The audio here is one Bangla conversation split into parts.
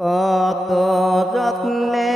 কত যত্নে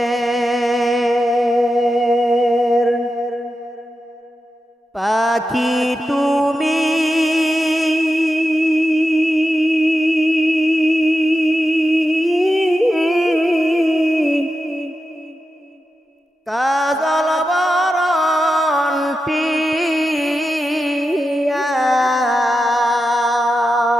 পাখি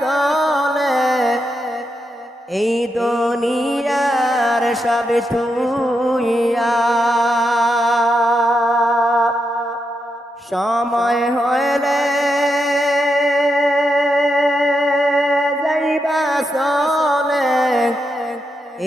চলে। এই দুনিয়ার সব তুইয়া সময় হলে চলে।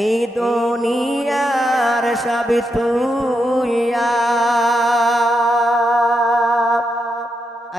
এই দুনিয়ার সব তুইয়া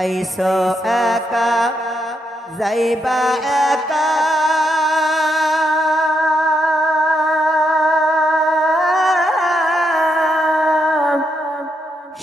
আইসো যাইবা একা।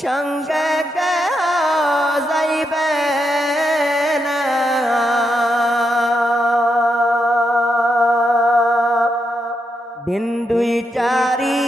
সঙ্গে যাইবে না। দিন দুই চারি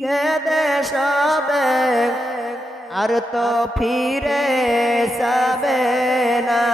কেদে সবে আর তো ফিরে যাবে না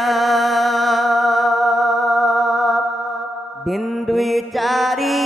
দিন দুই চারি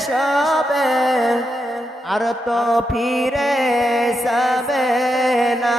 সবে আর তো ফিরে যাবে না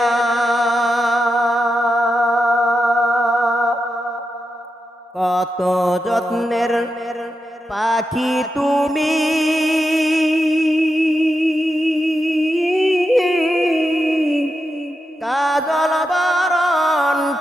কত যত্নের পাখি তুমি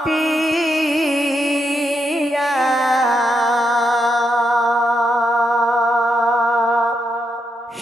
বরণটি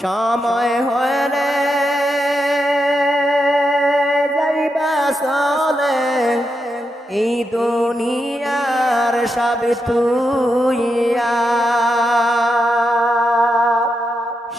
সময় হলে যাইবা চলে এই দুনিয়ার সব তুইয়া।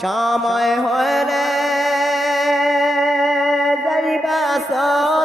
সময় যাইবা চলে।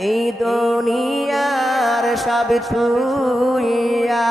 এই দুনিয়ার সব তুইয়া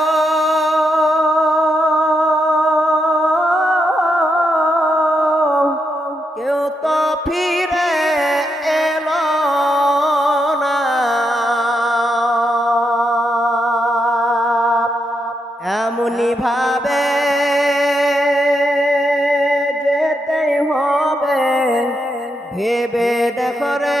ভেবে দেখো রে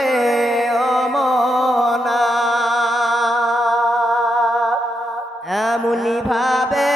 অমনা। এমনি ভাবে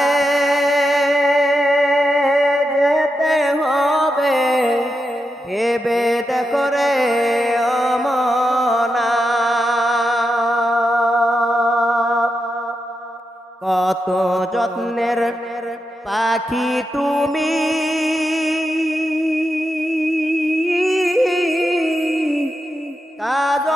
যেতে হবে ভেবে দেখো রে অমনা। কত যত্নের পাখি তুমি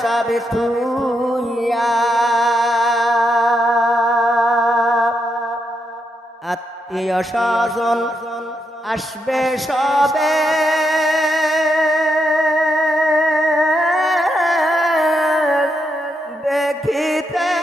সব আত্মীয় স্বজন আসবে সবে। দেখিতে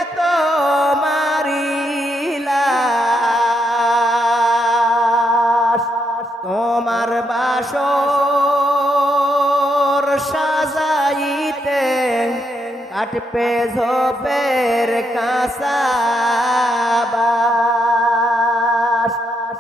থাকবে ঝোপের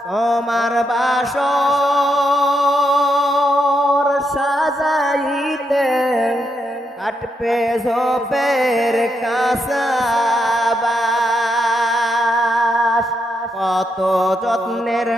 তোমার বাস সাজাইতে কাটবে ঝোপের কাঁসাবাস কত যত্নের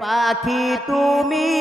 পাখি তুমি।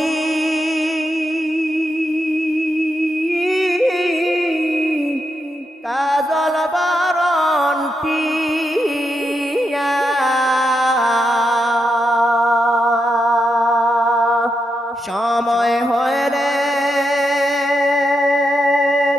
সময় হয় রে।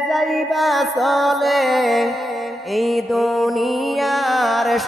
যাইবা চলে, এই দুনিয়ার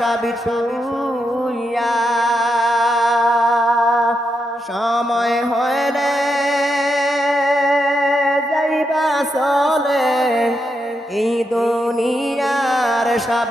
ছুইয়া। সময় রে, যাইবা চলে, এই দুনিয়ার সব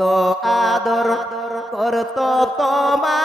কত আদর করত তোমার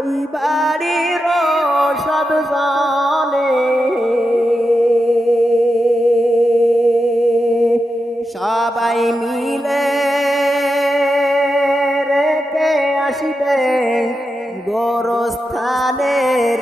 এই বাড়ির সব জানে সবাই মিলে রেখে আসিবে গোরস্থানের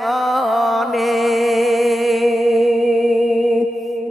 কনে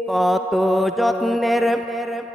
কত যত্নের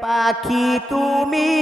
পাখি তুমি।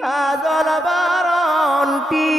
কাজল বারন্টি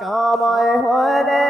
সময় হলে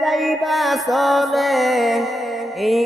যাইবা চলে। এই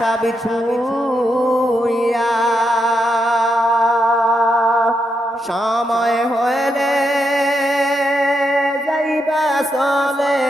সব ছুইয়া। সময় হলে যাইবা চলে।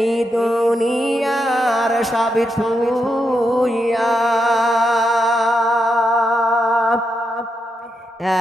এই দুনিয়ার সব ছুইয়া।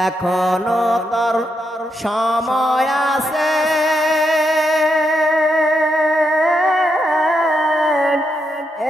এখনও তোর সময় আছে।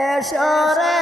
এসরে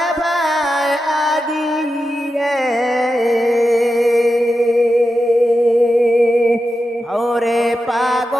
পাগল,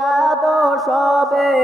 কাদো সবে।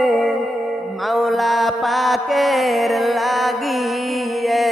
মাওলা পাকের লাগিয়ে।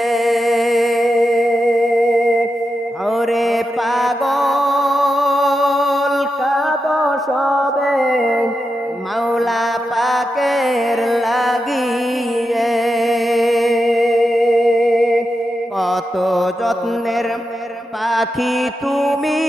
ওরে পাগল, কাদো সবে। মাওলা পাকের লাগিয়ে। কত যত্নের পাখি তুমি।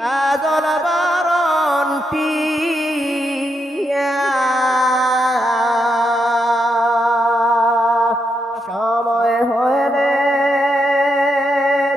কাজল বারন্তি সময় হলে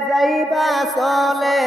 যাইবা চলে।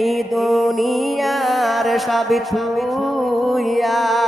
এই দুনিয়ার সব ছুইয়া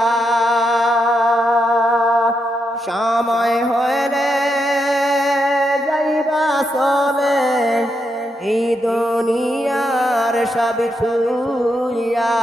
ছুইয়া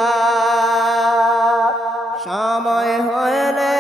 সময় হয়নে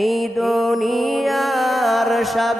এই দুনিয়ার সব